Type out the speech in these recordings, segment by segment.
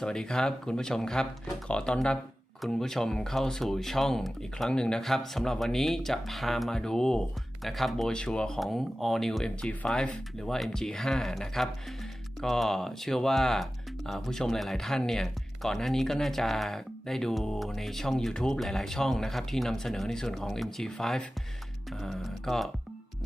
สวัสดีครับ คุณผู้ชมครับ ขอต้อนรับคุณผู้ชมเข้าสู่ช่องอีกครั้งหนึ่งนะครับสำหรับวันนี้จะพามาดูนะครับโบชัวของ All New MG5 หรือว่า MG5 นะครับ ก็เชื่อว่าผู้ชมหลาย ๆ ท่านเนี่ยก่อนหน้านี้ก็น่าจะได้ดูในช่อง YouTube หลาย ๆ ช่องนะครับ ที่นำเสนอในส่วนของ MG5 อก็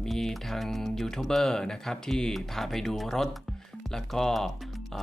มีทางยูทูบเบอร์นะครับที่พาไปดูรถ แล้วก็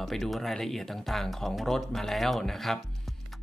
ไปดูรายละเอียดต่างๆ ของรถมาแล้วนะครับ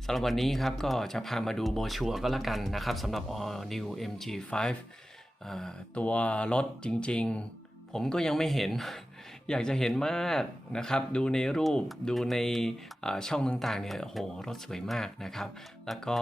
สำหรับวันนี้ครับก็จะพามาดูโบชัวรก็แล้วกันนะครับสำหรับ All New MG5 ตัวรถจริงๆ ผมก็ยังไม่เห็น อยากจะเห็นมากนะครับ ดูในรูปดูในช่องต่างๆเนี่ยโอ้โหรถสวยมากนะครับ แล้วก็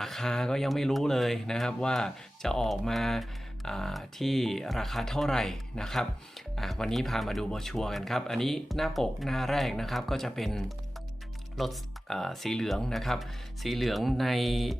ราคาก็ยังไม่รู้เลยนะครับว่าจะออกมา ที่ราคาเท่าไหร่นะครับวันนี้พามาดูโบรชัวร์กันครับ อันนี้หน้าปกหน้าแรกนะครับก็จะเป็นรถสีเหลืองนะครับ สีเหลืองใน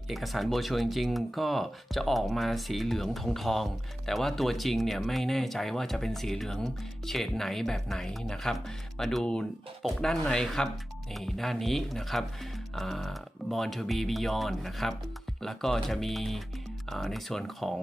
เอกสารโบชัวร์จริง ๆ ก็จะออกมาสีเหลืองทองทองๆแต่ว่าตัวจริงเนี่ยไม่แน่ใจว่าจะเป็นสีเหลืองเฉดไหนแบบไหนนะครับ มาดูปกด้านในครับนี่ด้านนี้นะครับอ่า Born to be Beyond นะครับ แล้วก็จะมีในส่วนของ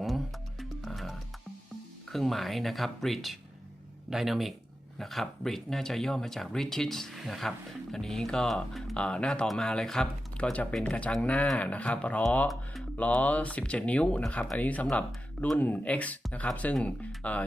เครื่องหมายนะครับ bridge Dynamic นะครับ Bridge น่าจะย่อมาจาก British นะครับอันนี้ก็หน้าต่อมาเลยครับ ก็จะเป็นกระจังหน้านะครับล้อล้อ 17 นิ้วนะครับ อันนี้สำหรับรุ่น X นะครับ ซึ่ง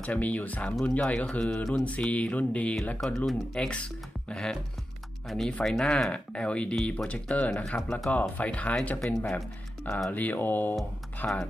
จะมีอยู่ 3 รุ่นย่อยก็คือรุ่น C รุ่น D และก็รุ่น X นะฮะ อันนี้ไฟหน้า LED projector นะครับ แล้วก็ไฟท้ายจะเป็นแบบ Leo ผ่าน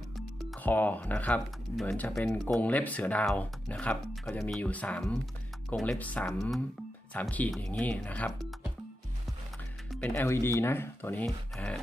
คอนะครับ เหมือนจะเป็นกรงเล็บเสือดาวนะครับ ก็จะมีอยู่ 3กรงเล็บ3 3ขีดอย่างนี้นะครับ เป็น LED นะตัวนี้นะฮะ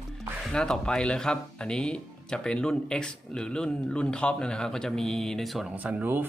หน้าต่อไปเลยครับ อันนี้จะเป็นรุ่น X หรือรุ่นรุ่นท็อปนะครับ ก็จะมีในส่วนของ sunroof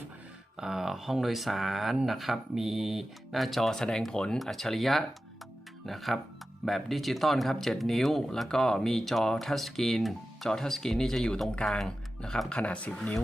ห้องโดยสารนะครับ มีหน้าจอแสดงผลอัจฉริยะนะครับแบบดิจิตอลครับ 7 นิ้ว แล้วก็มีจอทัชสกรีน จอทัชสกรีนนี่จะอยู่ตรงกลาง นะครับขนาด 10 นิ้ว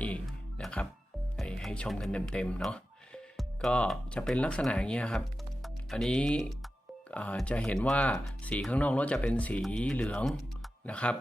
นี่นะครับให้ให้ชมกันเต็มๆเนาะก็จะเป็นลักษณะอย่างเงี้ยครับ อันนี้จะเห็นว่าสีข้างนอกรถจะเป็นสีเหลืองนะครับ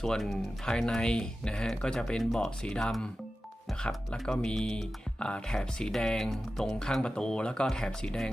ส่วนภายในนะฮะก็จะเป็นเบาะสีดำนะครับ แล้วก็มีแถบสีแดงตรงข้างประตู แล้วก็แถบสีแดง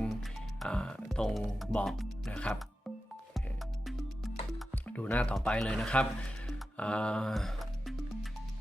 ตรงเบาะนะครับ ดูหน้าต่อไปเลยนะครับ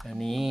อันนี้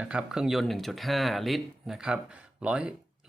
นะครับเครื่องยนต์ 1.5 ลิตรนะครับ100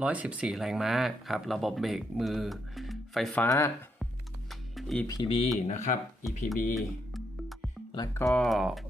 114 แรงม้าครับระบบเบรกมือไฟฟ้า EPB นะครับ EPB แล้วก็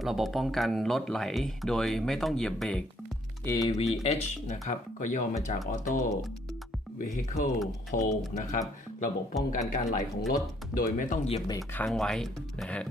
ระบบป้องกันรถไหลโดยไม่ต้องเหยียบเบรก AVH นะครับ ก็ย่อมาจาก Auto Vehicle Hold นะครับ ระบบป้องกันการไหลของรถ โดยไม่ต้องเหยียบเบรกค้างไว้นะฮะ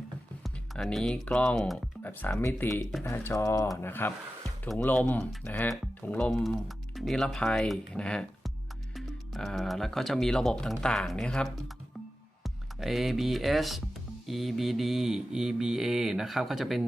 อันนี้กล้อง แบบ 3 มิติหน้าจอนะครับ ถุงลมนะฮะถุงลมนิรภัยนะฮะแล้วก็จะมีระบบต่างๆเนี่ยครับ ABS EBD EBA นะครับก็จะเป็น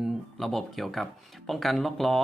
ระบบเกี่ยวกับป้องกันล็อกล้อ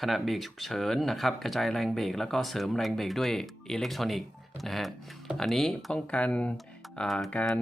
ขณะเบรกฉุกเฉินนะครับ กระจายแรงเบรกแล้วก็เสริมแรงเบรกด้วยอิเล็กทรอนิกส์นะฮะอันนี้ป้องกันการ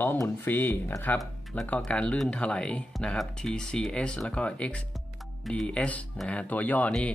ล้อหมุนฟรีนะครับ แล้วก็การลื่นถลายนะครับ TCS แล้วก็ XDS นะฮะตัวย่อนี่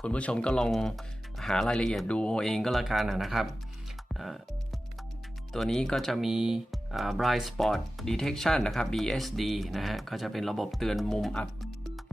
คุณผู้ชมก็ลองหารายละเอียดดูเองก็แล้วกันนะครับ ตัวนี้ก็จะมี Blind Spot Detection นะครับ BSD นะฮะก็จะเป็นระบบเตือนมุมอับ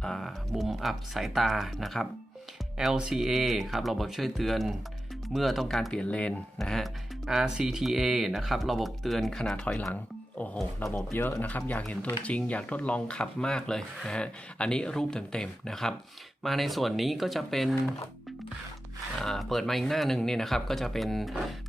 อมุมอับสายตานะครับ LCA ครับระบบช่วยเตือนเมื่อต้องการเปลี่ยนเลนนะฮะ RCTA นะครับระบบเตือนขณะถอยหลัง โอ้โห ระบบเยอะนะครับ อยากเห็นตัวจริง อยากทดลองขับมากเลยนะฮะ อันนี้รูปเต็มๆนะครับ มาในส่วนนี้ก็จะเป็นอ่าเปิดมาอีกหน้าหนึ่งเนี่ยนะครับ ก็จะเป็น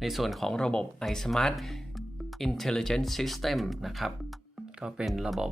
ในส่วนของระบบ iSmart Intelligent System นะครับ ก็เป็นระบบ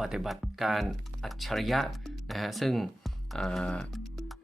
ปฏิบัติการอัจฉริยะนะฮะ ซึ่ง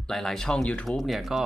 หลายๆ ช่อง YouTube เนี่ยก็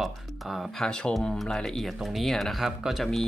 พาชมรายละเอียดตรงนี้นะครับ ก็จะมี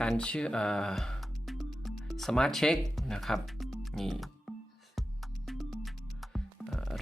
การเชื่อ สมาร์ทเช็คนะครับนี่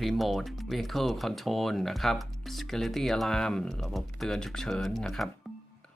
รีโมท Vehicle Control นะครับ Security Alarm ระบบเตือนฉุกเฉินนะครับ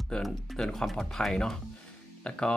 เตือนเตือนความปลอดภัยเนาะแล้วก็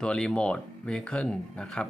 ตัวรีโมท Vehicle นะครับ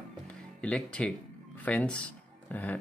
Electric Fence นะฮะ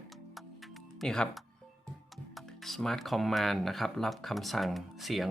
นี่ครับ Smart Command นะครับ รับคำสั่งเสียง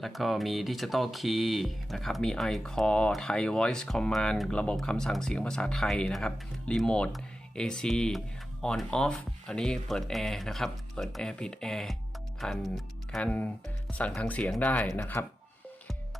แล้วก็มี Digital Key นะครับ มี iCall Thai Voice Command ระบบคำสั่งเสียงภาษาไทยนะครับ Remote AC On Off อันนี้เปิดแอร์นะครับ เปิดแอร์ปิดแอร์ผ่านการสั่งทางเสียงได้นะครับ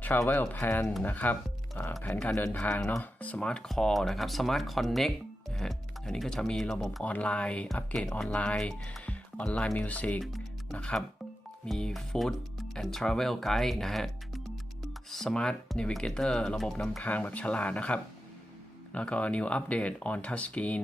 Travel Plan นะครับแผนการเดินทางเนาะ Smart Call นะครับ Smart Connect นะฮะ อันนี้ก็จะมีระบบออนไลน์ อัปเกรดออนไลน์ ออนไลน์มิวสิกนะครับ มี Food and Travel Guide นะฮะ Smart Navigator ระบบนำทางแบบฉลาดนะครับ แล้วก็ New Update on Touchscreen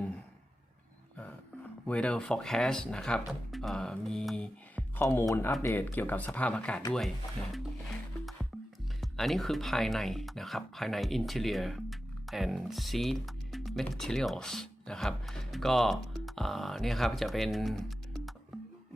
Weather Forecast นะครับมีข้อมูลอัปเดตเกี่ยวกับสภาพอากาศด้วยนะอันนี้คือภายในนะครับ ภายใน Interior and Seat Materials นะครับ ก็เนี่ยครับจะเป็น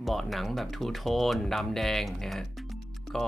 เบาะหนังแบบทูโทนดำแดงนะฮะ ก็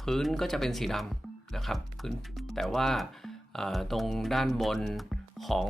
พื้นก็จะเป็นสีดำนะครับพื้นแต่ว่าตรงด้านบนของ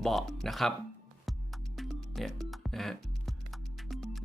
เบาะนะครับเนี่ยนะฮะ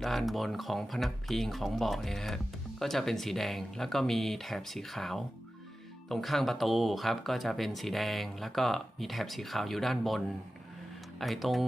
ด้านบนของพนักพิงของเบาะเนี่ยนะฮะก็จะเป็นสีแดงแล้วก็มีแถบสีขาว ตรงข้างประตูครับก็จะเป็นสีแดงแล้วก็มีแถบสีขาวอยู่ด้านบน ไอ้ตรง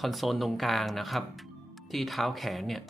คอนโซลตรงกลางนะครับ ที่เท้าแขนเนี่ย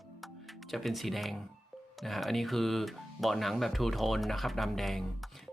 จะเป็นสีแดง นะฮะอันนี้คือเบาะหนังแบบทูโทนนะครับดำแดง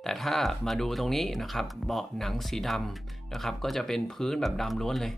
แต่ถ้ามาดูตรงนี้นะครับเบาะหนังสีดำนะครับก็จะเป็นพื้นแบบดำล้วนเลย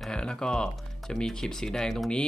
นะฮะแล้วก็จะมีขีดสีแดงตรงนี้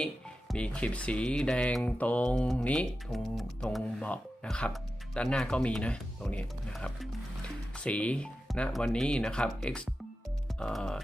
มีขีดสีแดงตรงนี้ตรงตรงเบาะนะครับ ด้านหน้าก็มีนะตรงนี้นะครับ สีนะวันนี้นะครับ X เอ่อ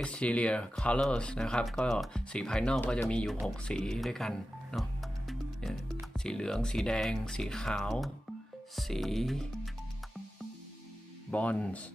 exterior colors นะครับ ก็สีภายนอกก็จะมีอยู่ 6 สีด้วยกันเนาะ สีเหลือง สีแดง สีขาว สีบอนซ์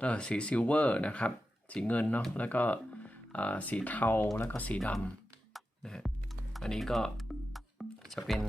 เออสีซิลเวอร์นะครับ สีเงินเนาะแล้วก็สีเทาแล้วก็สีดำนะฮะอันนี้ก็จะเป็น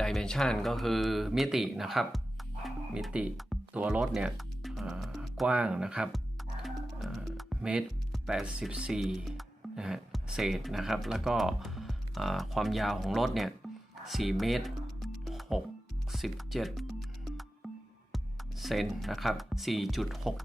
ดิเมนชันก็คือมิตินะครับ มิติตัวรถเนี่ยกว้างนะครับเมตร84นะฮะเศษนะครับแล้วก็ ความยาวของรถเนี่ย4เมตร67เซนนะครับ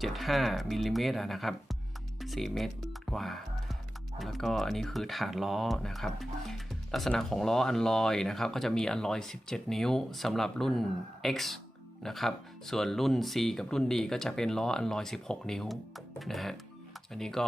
4.675มิลลิเมตรนะครับ 4 เมตรกว่า แล้วก็อันนี้คือฐานล้อนะครับ ลักษณะของล้ออันลอยนะครับ ก็จะมีอันลอย 17 นิ้วสำหรับรุ่น X นะครับ ส่วนรุ่น C กับรุ่น D ก็จะเป็นล้ออันลอย 16 นิ้วนะฮะ อันนี้ก็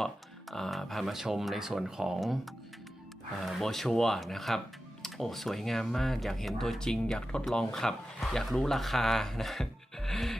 พามาชมในส่วนของ โบชัวนะครับโอ้สวยงามมาก อยากเห็นตัวจริง อยากทดลองขับ อยากรู้ราคานะ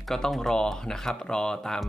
ก็ต้องรอนะครับรอตาม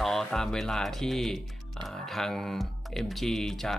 ต่อตามเวลาที่ทาง MG จะ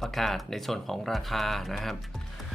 ประกาศในส่วนของราคานะครับ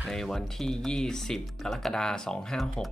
ในวันที่ 20 กรกฎาคม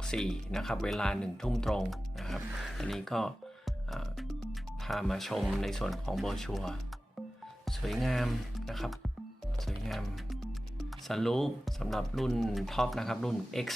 2564 นะครับ เวลา 1 ทุ่มตรงนะครับ อันนี้ก็พามาชมในส่วนของโบชัว สวยงาม นะครับ สวยงามสลูปสำหรับรุ่นท็อปนะครับ รุ่น X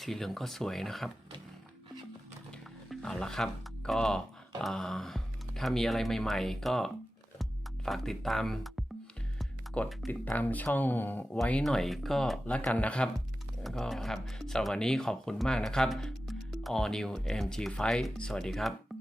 สีเหลืองก็สวยนะครับ เอาละครับ ก็ถ้ามีอะไรใหม่ ๆ ก็ฝากติดตาม กดติดตามช่องไว้หน่อยก็แล้วกันนะครับก็ครับสำหรับวันนี้ขอบคุณมากนะครับ All New MG5 สวัสดีครับ